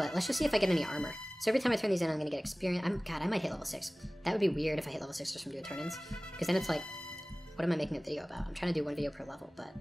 But let's just see if I get any armor. So every time I turn these in, I'm gonna get experience. I'm God, I might hit level six. That would be weird if I hit level six just from doing turn-ins, because then it's like, what am I making a video about? I'm trying to do one video per level, but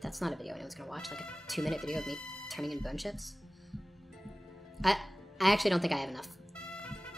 that's not a video anyone's gonna watch. Like a two-minute video of me turning in bone chips. I I actually don't think I have enough.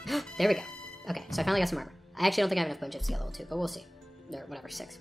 there we go. Okay, so I finally got some armor. I actually don't think I have enough bone chips to get level two, but we'll see. Or whatever, six.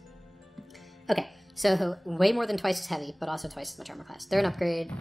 Okay, so way more than twice as heavy, but also twice as much armor class. They're an upgrade.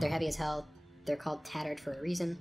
They're heavy as hell. They're called tattered for a reason.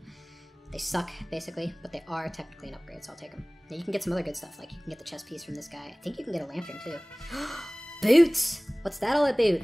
They suck, basically, but they are technically an upgrade, so I'll take them. Now you can get some other good stuff, like you can get the chest piece from this guy. I think you can get a lantern, too. Boots! What's that all about?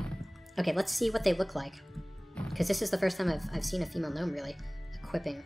Okay, let's see what they look like. Because this is the first time I've, I've seen a female gnome, really, equipping...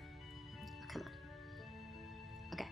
Oh, come on. Okay.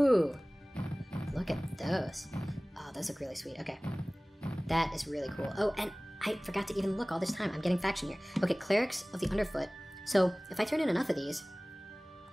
Ooh! Look at those. Oh, those look really sweet. Okay. That is really cool. Oh, and I forgot to even look all this time. I'm getting faction here. Okay, Clerics of the Underfoot. So, if I turn in enough of these,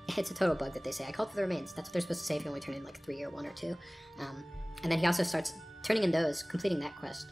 it's a total bug that they say. I called for the remains. That's what they're supposed to say if you only turn in like three or one or two. Um, and then he also starts turning in those, completing that quest,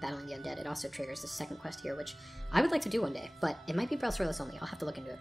battling the undead. It also triggers the second quest here, which I would like to do one day, but it might be Royalist only. I'll have to look into it.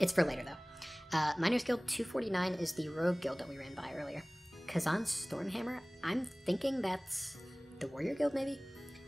It's for later, though. Uh, Miners Guild 249 is the rogue guild that we ran by earlier. Kazon Stormhammer, I'm thinking that's the Warrior Guild, maybe?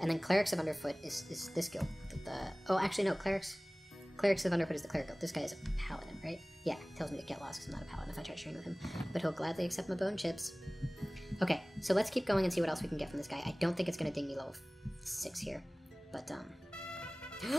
And then Clerics of Underfoot is, is this guild. The, the, oh, actually, no, Clerics Clerics of Underfoot is the Cleric Guild. This guy is a Paladin, right? Yeah, tells me to get lost because I'm not a Paladin if I try to train with him. But he'll gladly accept my bone chips. Okay, so let's keep going and see what else we can get from this guy. I don't think it's going to ding me level 6 here. But, um...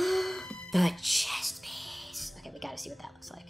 the chest piece! Okay, we gotta see what that looks like.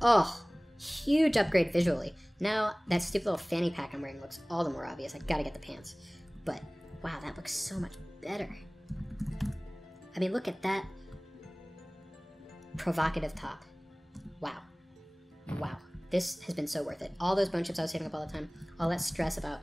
Oh, huge upgrade visually. Now, that stupid little fanny pack I'm wearing looks all the more obvious. I gotta get the pants. But, wow, that looks so much better. I mean, look at that provocative top. Wow. Wow. This has been so worth it. All those bone chips I was saving up all the time, all that stress about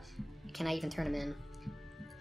can I even turn them in,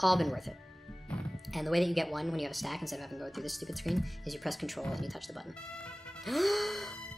all been worth it. And the way that you get one when you have a stack instead of having to go through this stupid screen is you press control and you touch the button.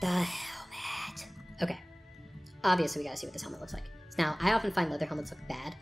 the helmet. Okay. Obviously, we gotta see what this helmet looks like. Now, I often find leather helmets look bad.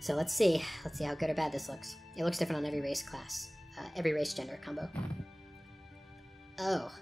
So let's see. Let's see how good or bad this looks. It looks different on every race class uh, every race gender combo. Oh.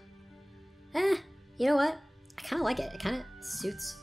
Eh, you know what? I kind of like it. It kind of suits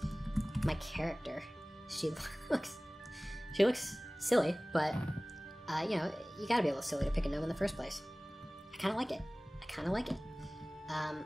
my character. She looks, she looks silly, but uh, you know, you gotta be a little silly to pick a gnome in the first place. I kind of like it. I kind of like it. Um,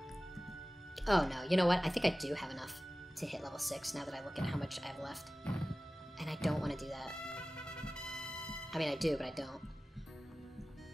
oh no, you know what? I think I do have enough to hit level 6 now that I look at how much I have left. And I don't want to do that. I mean, I do, but I don't.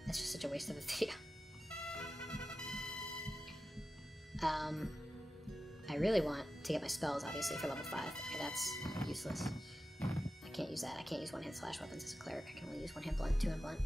That's just such a waste of a video. Um, I really want to get my spells, obviously, for level 5. Okay, that's useless. I can't use that. I can't use one-hand slash weapons as a cleric. I can only use one-hand blunt, two-hand blunt.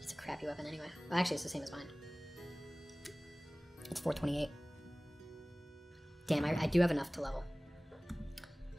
It's a crappy weapon anyway. Well, actually, it's the same as mine. It's 428. Damn, I, I do have enough to level.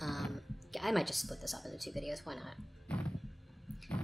Um, I might just split this up into two videos. Why not?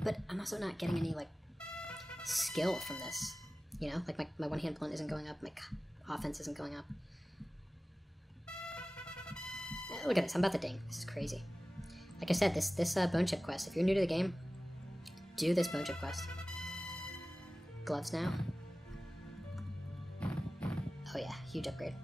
But I'm also not getting any, like, skill from this. You know, like my, my one hand blunt isn't going up, my offense isn't going up. Uh, look at this, I'm about to ding. This is crazy. Like I said, this this uh, bone chip quest. If you're new to the game, do this bone chip quest. Gloves now. Oh yeah, huge upgrade.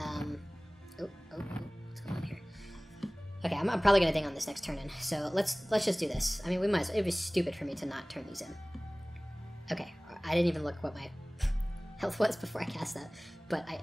Um, oh, oh, oh, what's going on here? Okay, I'm, I'm, probably gonna ding on this next turn in. So let's let's just do this. I mean, we might. As, it'd be stupid for me to not turn these in. Okay, I didn't even look what my health was before I cast that. But I,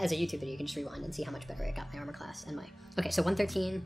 as a YouTube video, you can just rewind and see how much better I got my armor class and my... Okay, so 113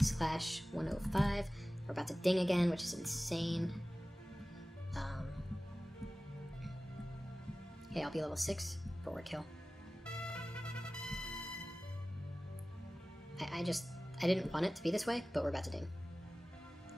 slash 105. We're about to ding again, which is insane. Um, okay, I'll be level 6 for kill. I, I just... I didn't want it to be this way, but we're about to ding.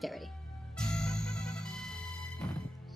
Get ready.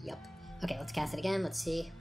Yup. Okay, let's cast it again. Let's see.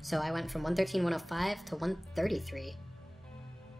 So I went from 113, 105 to 133.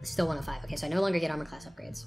Still 105. Okay, so I no longer get armor class upgrades.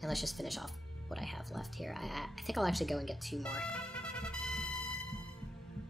And let's just finish off what I have left here. I, I think I'll actually go and get two more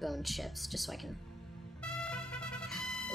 bone chips, just so I can...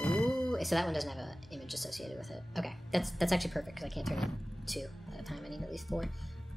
Ooh, so that one doesn't have an image associated with it. Okay, that's that's actually perfect, because I can't turn in two at a time. I need at least four.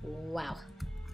Wow.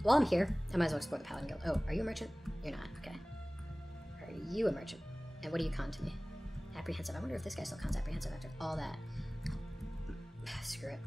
While I'm here, I might as well explore the Paladin Guild. Oh, are you a merchant? You're not. Okay. Are you a merchant. And what do you con to me? Apprehensive. I wonder if this guy still cons apprehensive after all that. Screw it.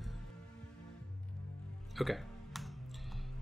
Okay.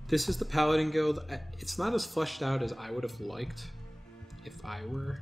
This is the Paladin Guild. It's not as fleshed out as I would have liked if I were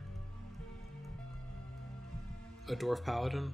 a Dwarf Paladin,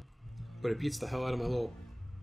but it beats the hell out of my little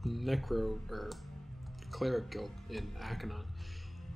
Necro or Cleric Guild in Ak'Anon.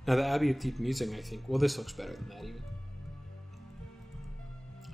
Now, the Abbey of Deep Musing, I think, well, this looks better than that even.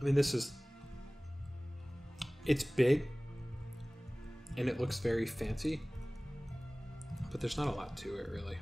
I mean, this is. It's big, and it looks very fancy, but there's not a lot to it, really.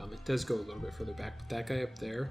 Um, it does go a little bit further back, but that guy up there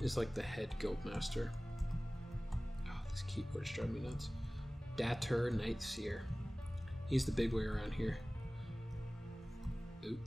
is like the head guild master. Oh, this keyboard is driving me nuts. Datur Night Seer. He's the big way around here. Oop.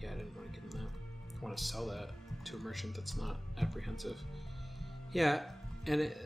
Yeah, I didn't want to give him that. I want to sell that to a merchant that's not apprehensive. Yeah, and it,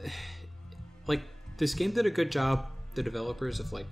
like this game did a good job. The developers of like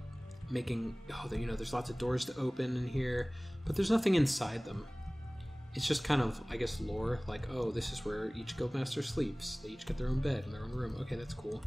making oh, you know, there's lots of doors to open in here, but there's nothing inside them it's just kind of i guess lore like oh this is where each guildmaster sleeps they each get their own bed and their own room okay that's cool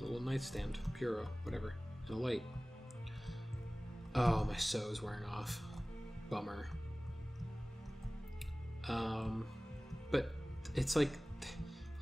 a little nightstand bureau whatever and a light. Oh my so is wearing off. Bummer. Um but it's like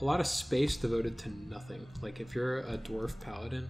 a lot of space devoted to nothing. Like if you're a dwarf paladin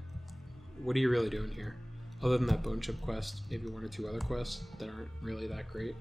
what are you really doing here? Other than that bone chip quest maybe one or two other quests that aren't really that great.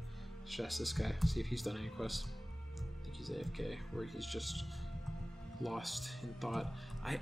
Let's ask this guy, see if he's done any quests. I think he's AFK, or he's just lost in thought. I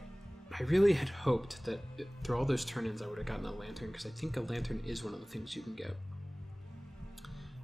I really had hoped that through all those turn-ins I would have gotten a lantern, because I think a lantern is one of the things you can get.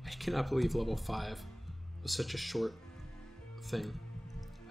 I cannot believe level 5 was such a short thing.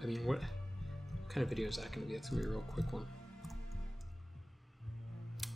I mean, what, what kind of video is that going to be? That's going to be a real quick one.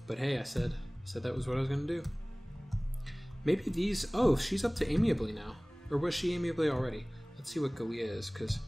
But hey, I said, I said that was what I was going to do. Maybe these. Oh, she's up to amiably now, or was she amiably already? Let's see what Galia is, because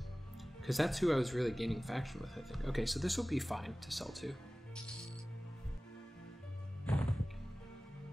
because that's who I was really gaining faction with. I think. Okay, so this will be fine to sell to.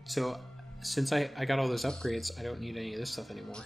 So since I I got all those upgrades, I don't need any of this stuff anymore.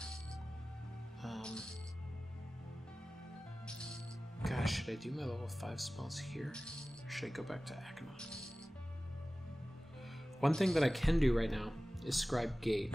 Um. Gosh, should I do my level five spells here, or should I go back to Ak'Anon? One thing that I can do right now is Scribe Gate.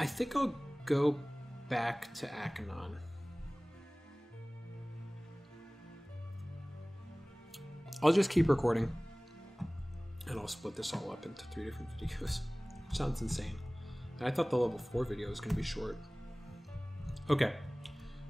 I think I'll go back to Ak'Anon. I'll just keep recording and I'll split this all up into three different videos. Sounds insane. I thought the level 4 video was going to be short. Okay,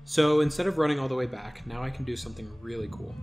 so instead of running all the way back, now I can do something really cool.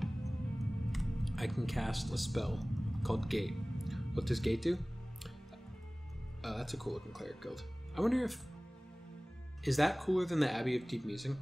I can cast a spell called Gate. What does Gate do? Uh, that's a cool looking cleric guild. I wonder if is that cooler than the Abbey of Deep Musing?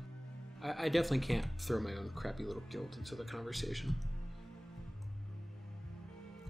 I, I definitely can't throw my own crappy little guild into the conversation.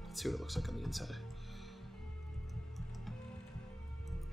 Let's see what it looks like on the inside.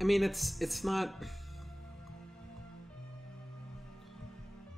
I mean, it's it's not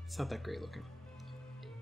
it's not that great looking.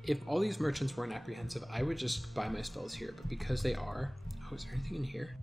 If all these merchants weren't apprehensive, I would just buy my spells here. But because they are, oh, is there anything in here?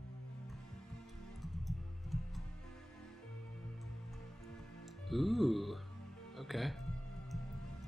Ooh, okay.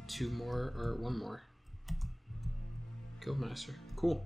Two more, or one more. Guildmaster. Cool.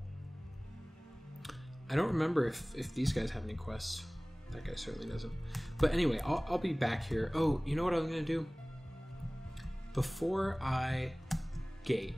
I don't remember if, if these guys have any quests. That guy certainly doesn't. But anyway, I'll, I'll be back here. Oh, you know what I'm going to do? Before I gate.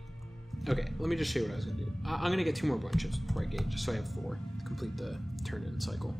Okay, let me just show you what I was to do. I, I'm going to get two more bone chips before I gate, just so I have four to complete the turn-in cycle.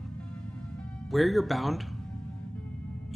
Where you're bound,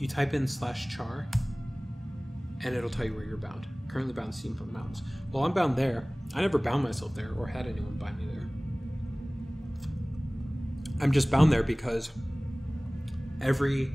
you type in slash char, and it'll tell you where you're bound. Currently bound steam from the mountains. Well, I'm bound there. I never bound myself there or had anyone bind me there. I'm just bound there because every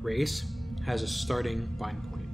race has a starting bind point.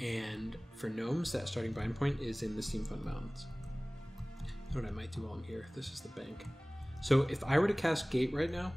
And for gnomes, that starting bind point is in the Steamfont Mountains. What I might do while I'm here? This is the bank. So if I were to cast Gate right now,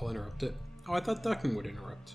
I'll interrupt it. Oh, I thought ducking would interrupt.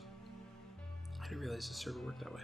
I didn't realize the server worked that way.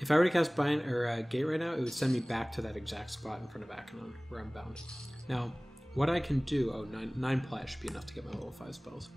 If I were to cast bind or uh, gate right now, it would send me back to that exact spot in front of Ak'Anon where I'm bound. Now, what I can do, oh, nine, nine plat should be enough to get my level 5 spells.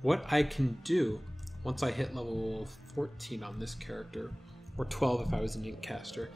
What I can do once I hit level 14 on this character, or 12 if I was an int caster,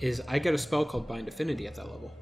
is I get a spell called Bind Affinity at that level.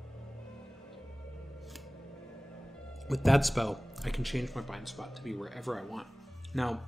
With that spell, I can change my bind spot to be wherever I want. Now,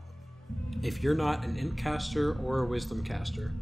if you're not an int caster or a wisdom caster,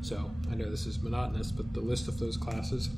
so I know this is monotonous, but the list of those classes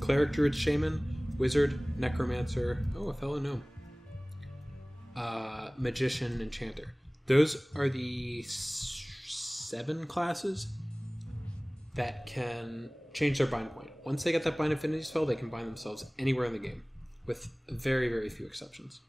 cleric, druid, shaman, wizard, necromancer, oh, a fellow gnome, uh, magician, enchanter. Those are the seven classes that can change their bind point. Once they get that bind affinity spell, they can bind themselves anywhere in the game, with very, very few exceptions.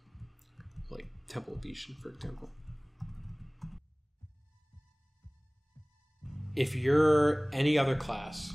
Temple of Ishin, for example. If you're any other class,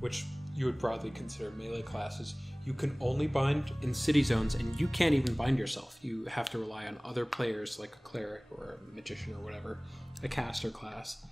which you would broadly consider melee classes, you can only bind in city zones, and you can't even bind yourself. You have to rely on other players, like a cleric or a magician or whatever, a caster class,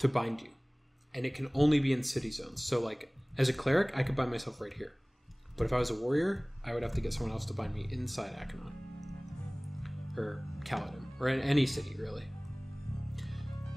to bind you. And it can only be in city zones. So, like, as a cleric, I could bind myself right here. But if I was a warrior, I would have to get someone else to bind me inside Ak'Anon. Or Kaladim. Or in any city, really.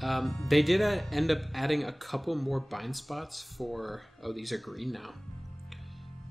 Um, they did end up adding a couple more bind spots for. Oh, these are green now.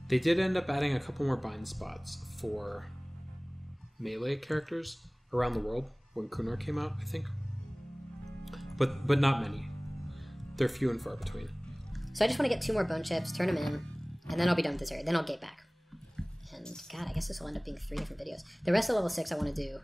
They did end up adding a couple more bind spots for melee characters around the world when Kunark came out, I think. But but not many. They're few and far between. So I just want to get two more bone chips, turn them in, and then I'll be done with this area. Then I'll gate back. And God, I guess this will end up being three different videos. The rest of level six I want to do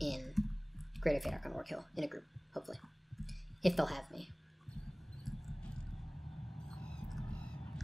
in Greater Fate Archon Warkill in a group, hopefully, if they'll have me.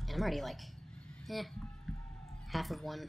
And I'm already like, eh, half of one.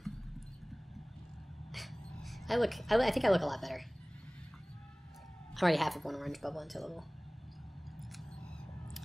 I look, I, I think I look a lot better. I'm already half of one orange bubble into level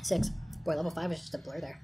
six. Boy, level five is just a blur there.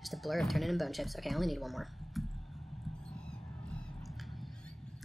Just a blur of turning in bone chips. Okay, I only need one more.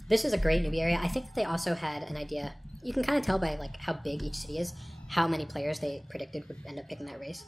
This is a great newbie area. I think that they also had an idea. You can kind of tell by like how big each city is, how many players they predicted would end up picking that race,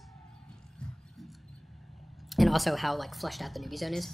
and also how like fleshed out the newbie zone is.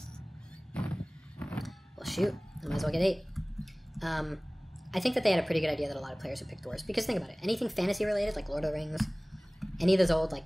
Well, shoot, I might as well get eight. Um, I think that they had a pretty good idea that a lot of players would pick dwarves because think about it. Anything fantasy related, like Lord of the Rings, any of those old like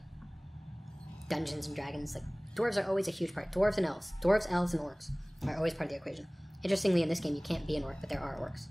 Dungeons and Dragons, like dwarves are always a huge part. Dwarves and elves, dwarves, elves, and orcs are always part of the equation. Interestingly, in this game, you can't be an orc, but there are orcs.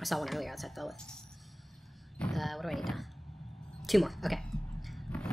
I saw one earlier outside Felwithe. Uh, what do I need now? Two more. Okay.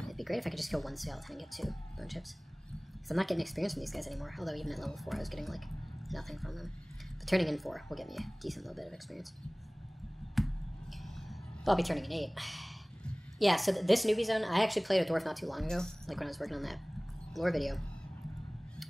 It'd be great if I could just kill one skeleton and get two bone chips. Because I'm not getting experience from these guys anymore. Although even at level four, I was getting like nothing from them. But turning in four will get me a decent little bit of experience. But I'll be turning in eight. Yeah, so th- this newbie zone, I actually played a dwarf not too long ago, like when I was working on that lore video.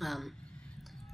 Um,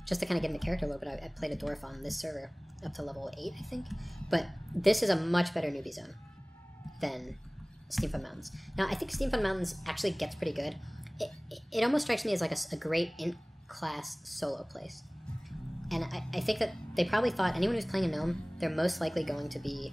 just to kind of get into character a little bit, I, I played a dwarf on this server up to level 8, I think. But this is a much better newbie zone than Steamfont Mountains. Now, I think Steamfont Mountains actually gets pretty good. It, it, it almost strikes me as like a great int class solo place. And I, I think that they probably thought anyone who's playing a gnome, they're most likely going to be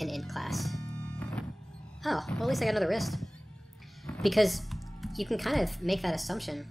an int class. Oh, well, at least I got another wrist. Because you can kind of make that assumption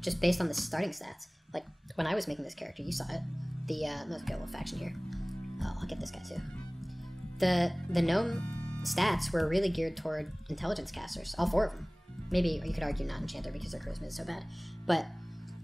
just based on the starting stats. Like, when I was making this character, you saw it. The, uh, let's little faction here. Oh, I'll get this guy too. The, the gnome stats were really geared toward intelligence casters, all four of them. Maybe, you could argue not enchanter because their charisma is so bad. But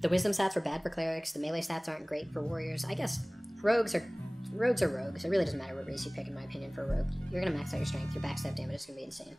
the wisdom stats were bad for clerics, the melee stats aren't great for warriors. I guess rogues are rogues are rogues. It really doesn't matter what race you pick, in my opinion, for a rogue. You're gonna max out your strength. Your backstab damage is gonna be insane.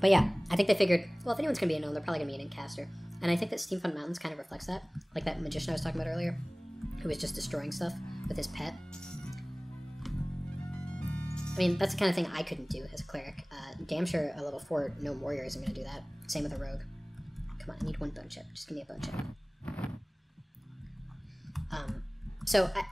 But yeah, I think they figured, well, if anyone's gonna be a gnome, they're probably gonna be an int caster. And I think that Steamfont Mountains kind of reflects that. Like that magician I was talking about earlier, who was just destroying stuff with his pet. I mean, that's the kind of thing I couldn't do as a cleric. Uh, damn sure a level 4 gnome warrior isn't gonna do that. Same with a rogue. Come on, I need one bone chip. Just give me a bone chip. Um, so I,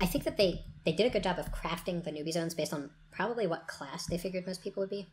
I think that they they did a good job of crafting the newbie zones based on probably what class they figured most people would be.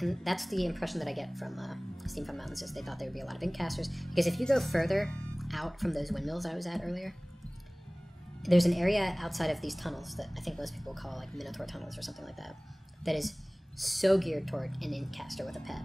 And that's the impression that I get from uh, Steamfont Mountains is they thought there would be a lot of int casters. Because if you go further out from those windmills I was at earlier, there's an area outside of these tunnels that I think most people call like Minotaur tunnels or something like that, that is so geared toward an int caster with a pet.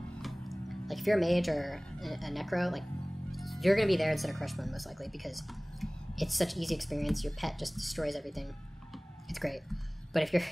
Like if you're a mage or a, a necro, like you're gonna be there instead of Crushbone most likely because it's such easy experience. Your pet just destroys everything, It's great. But if you're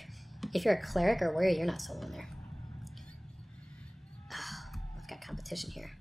if you're a cleric or warrior, you're not soloing there. Oh, I've got competition here.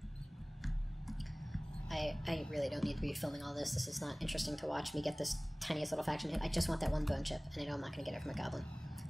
I, I really don't need to be filming all this. This is not interesting to watch me get this tiniest little faction hit. I just want that one bone chip, and I know I'm not going to get it from a goblin.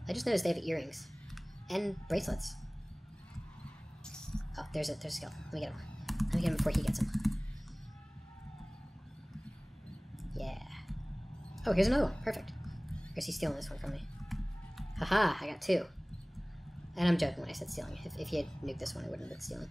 I just noticed they have earrings and bracelets. Oh, there's a there's a skill. Let me get him. Let me get him before he gets him. Yeah. Oh, here's another one. Perfect. Or is he stealing this one from me? Haha, I got two. And I'm joking when I said stealing. If, if he had nuked this one, it wouldn't have been stealing.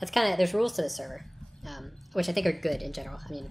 That's kind of, there's rules to the server, um, which I think are good in general. I mean,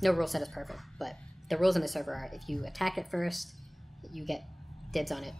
no rule set is perfect, but the rules in the server are if you attack it first, you get dibs on it.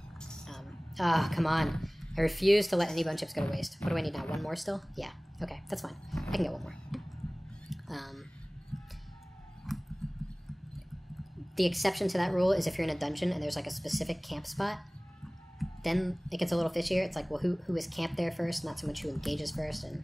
Um, ah, come on. I refuse to let any bone chips go to waste. What do I need now? One more still? Yeah. Okay, that's fine. I can get one more. Um, the exception to that rule is if you're in a dungeon and there's like a specific camp spot, then it gets a little fishier. It's like, well, who who is camped there first, not so much who engages first, and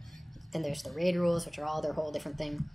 then there's the raid rules, which are all their whole different thing.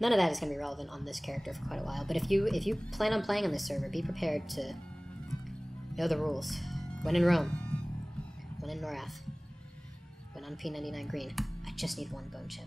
None of that is going to be relevant on this character for quite a while. But if you if you plan on playing on this server, be prepared to know the rules. When in Rome, when in Norrath, when on P99 green, I just need one bone chip.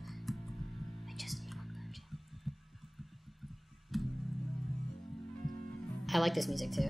I just need one bone chip. I like this music too.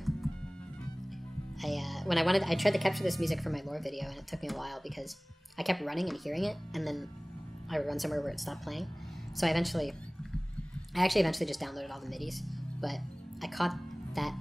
I uh, when I wanted, I tried to capture this music for my lore video, and it took me a while because I kept running and hearing it, and then I would run somewhere where it stopped playing. So I eventually, I actually eventually just downloaded all the midis, but I caught that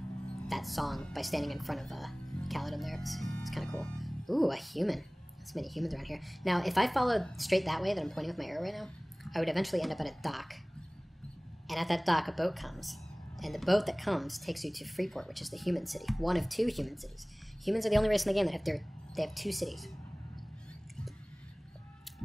that song by standing in front of uh, Kaladim there. It's, it's kind of cool. Ooh, a human. There's many humans around here. Now, if I followed straight that way that I'm pointing with my arrow right now, I would eventually end up at a dock. And at that dock, a boat comes. And the boat that comes takes you to Freeport, which is the human city. One of two human cities. Humans are the only race in the game that have their, they have two cities.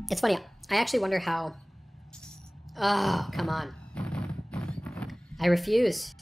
It's funny. I actually wonder how. Oh, come on. I refuse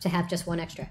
to have just one extra.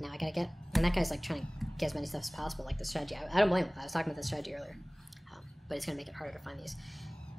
Now I gotta get. And that guy's like trying to get as many stuff as possible, like the strategy. I, I don't blame him. I was talking about the strategy earlier. Um, but it's gonna make it harder to find these.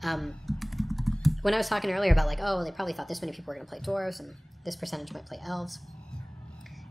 Um, when I was talking earlier about like, oh, they probably thought this many people were gonna play dwarves and this percentage might play elves.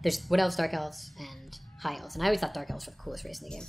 There's wood elves, dark elves, and high elves, and I always thought dark elves were the coolest race in the game.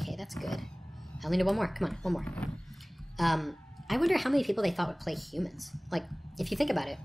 Okay, that's good. I only need one more. Come on, one more. Um, I wonder how many people they thought would play humans. Like, if you think about it,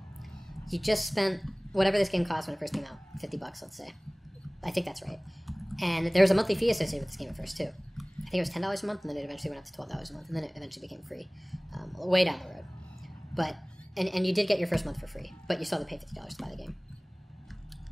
you just spent whatever this game cost when it first came out, fifty bucks, let's say. I think that's right. And there was a monthly fee associated with this game at first too. I think it was ten dollars a month, and then it eventually went up to twelve dollars a month, and then it eventually became free, um, way down the road. But and and you did get your first month for free, but you still had to pay fifty dollars to buy the game.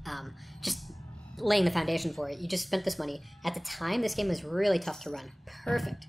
Um, just laying the foundation for it. You just spent this money. At the time, this game was really tough to run. Perfect.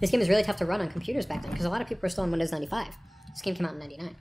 This game was really tough to run on computers back then because a lot of people were still on Windows 95. This game came out in 99.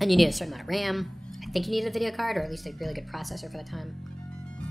And you need a certain amount of RAM. I think you needed a video card or at least a really good processor for the time.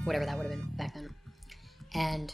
Whatever that would have been back then. And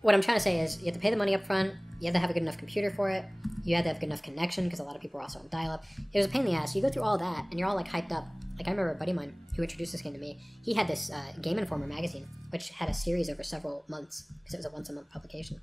what I'm trying to say is you have to pay the money up front. You had to have a good enough computer for it. You had to have a good enough connection because a lot of people were also on dial-up. It was a pain in the ass. You go through all that and you're all like hyped up. Like I remember a buddy of mine who introduced this game to me. He had this uh, Game Informer magazine, which had a series over several months because it was a once-a-month publication.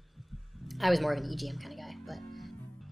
I was more of an EGM kind of guy, but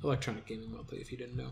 Electronic Gaming Monthly, if you didn't know.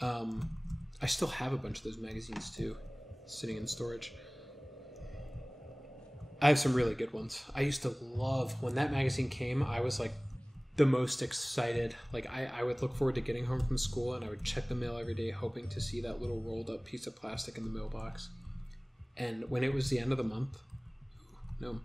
Um, I still have a bunch of those magazines too, sitting in storage. I have some really good ones. I used to love when that magazine came. I was like the most excited. Like I, I would look forward to getting home from school and I would check the mail every day, hoping to see that little rolled up piece of plastic in the mailbox. And when it was the end of the month, no,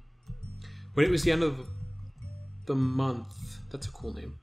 when it was the end of the month, that's a cool name,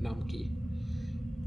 Namki.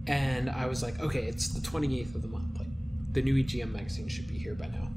And I was like, okay, it's the 28th of the month. Like the new EGM magazine should be here by now.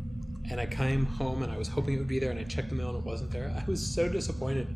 And I came home and I was hoping it would be there, and I checked the mail and it wasn't there. I was so disappointed.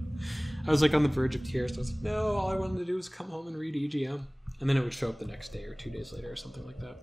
I was like on the verge of tears. I was like, no, all I wanted to do was come home and read EGM. And then it would show up the next day or two days later or something like that.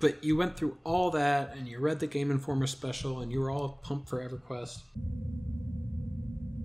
But you went through all that and you read the Game Informer special and you were all pumped for EverQuest.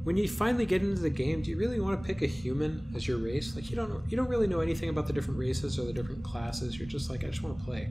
When you finally get into the game, do you really want to pick a human as your race? Like you don't you don't really know anything about the different races or the different classes. You're just like, I just want to play.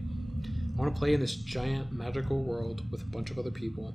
I want to play in this giant magical world with a bunch of other people.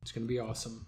It's going to be awesome.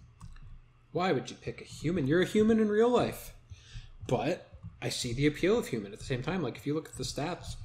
Why would you pick a human? You're a human in real life. But I see the appeal of human at the same time. Like if you look at the stats,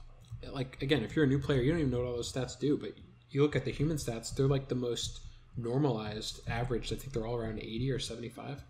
like again, if you're a new player, you don't even know what all those stats do. But you look at the human stats; they're like the most normalized average. I think they're all around 80 or 75.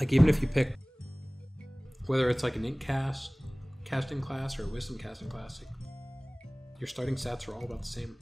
Like even if you pick whether it's like an int cast casting class or a wisdom casting class, like, your starting stats are all about the same.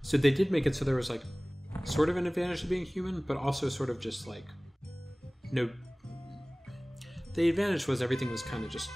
So they did make it so there was like sort of an advantage to being human, but also sort of just like no. The advantage was everything was kind of just.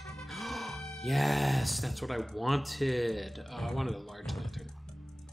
yes, that's what I wanted. Uh, I wanted a large lantern.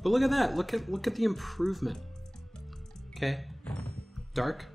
But look at that. Look at look at the improvement. Okay, dark,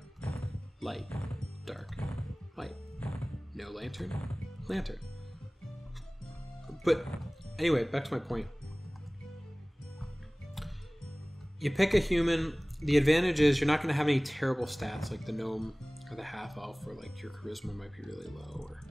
light, dark, light. No lantern, lantern. But anyway, back to my point. You pick a human. The advantage is you're not going to have any terrible stats like the gnome or the half elf, or like your charisma might be really low, or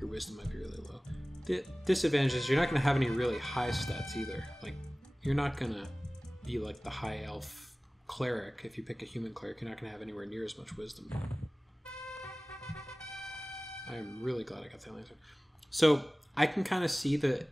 your wisdom might be really low. The disadvantage is you're not going to have any really high stats either. Like you're not going to be like the high elf cleric if you pick a human cleric. You're not going to have anywhere near as much wisdom. I'm really glad I got that lantern. So I can kind of see that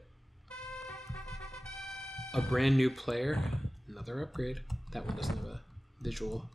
a brand new player, another upgrade. That one doesn't have a visual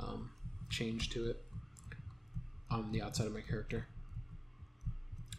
um, change to it on the outside of my character.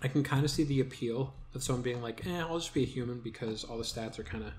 I can kind of see the appeal of someone being like, eh, I'll just be a human because all the stats are kind of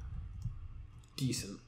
decent.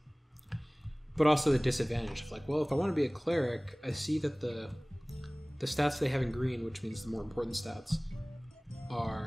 But also the disadvantage of like, well, if I want to be a cleric, I see that the the stats they have in green, which means the more important stats, are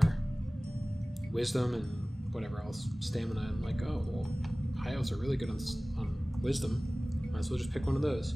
wisdom and whatever else, stamina. I'm like, oh, well, high elves are really good on, on wisdom. Might as well just pick one of those.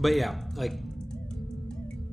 But yeah, like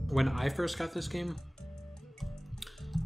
when I first got this game,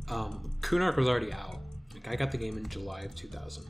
um, Kunark was already out. Like I got the game in July of 2000.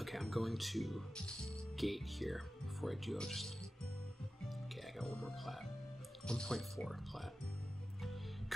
Okay, I'm going to gate here before I do. I'll just okay. I got one more plat, 1.4 plat.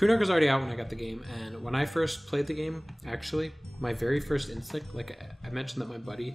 Kunark was already out when I got the game, and when I first played the game, actually, my very first instinct, like I mentioned that my buddy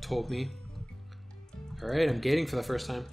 told me, all right, I'm gating for the first time.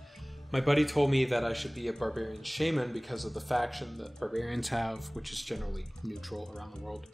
My buddy told me that I should be a barbarian shaman because of the faction that barbarians have, which is generally neutral around the world,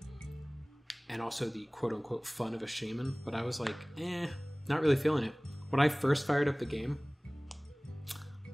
and also the quote unquote fun of a shaman. But I was like, eh, not really feeling it. When I first fired up the game,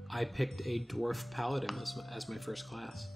I picked a dwarf paladin as my, as my first class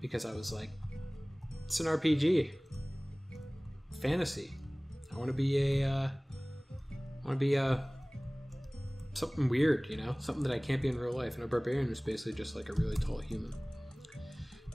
because I was like, it's an RPG, fantasy. I want to be a, uh, I want to be a something weird, you know, something that I can't be in real life. And a barbarian was basically just like a really tall human.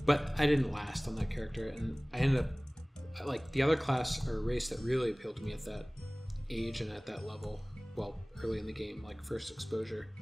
But I didn't last on that character, and I ended up like the other class or race that really appealed to me at that age and at that level. Well, early in the game, like first exposure,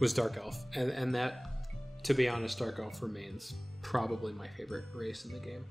was Dark Elf, and and that, to be honest, Dark Elf remains probably my favorite race in the game.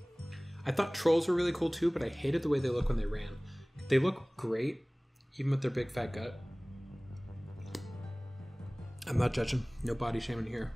I thought trolls were really cool too, but I hated the way they look when they ran. They look great, even with their big fat gut. I'm not judging, no body shaming here.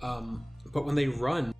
Um, but when they run,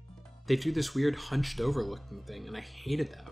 they do this weird hunched over looking thing, and I hated that.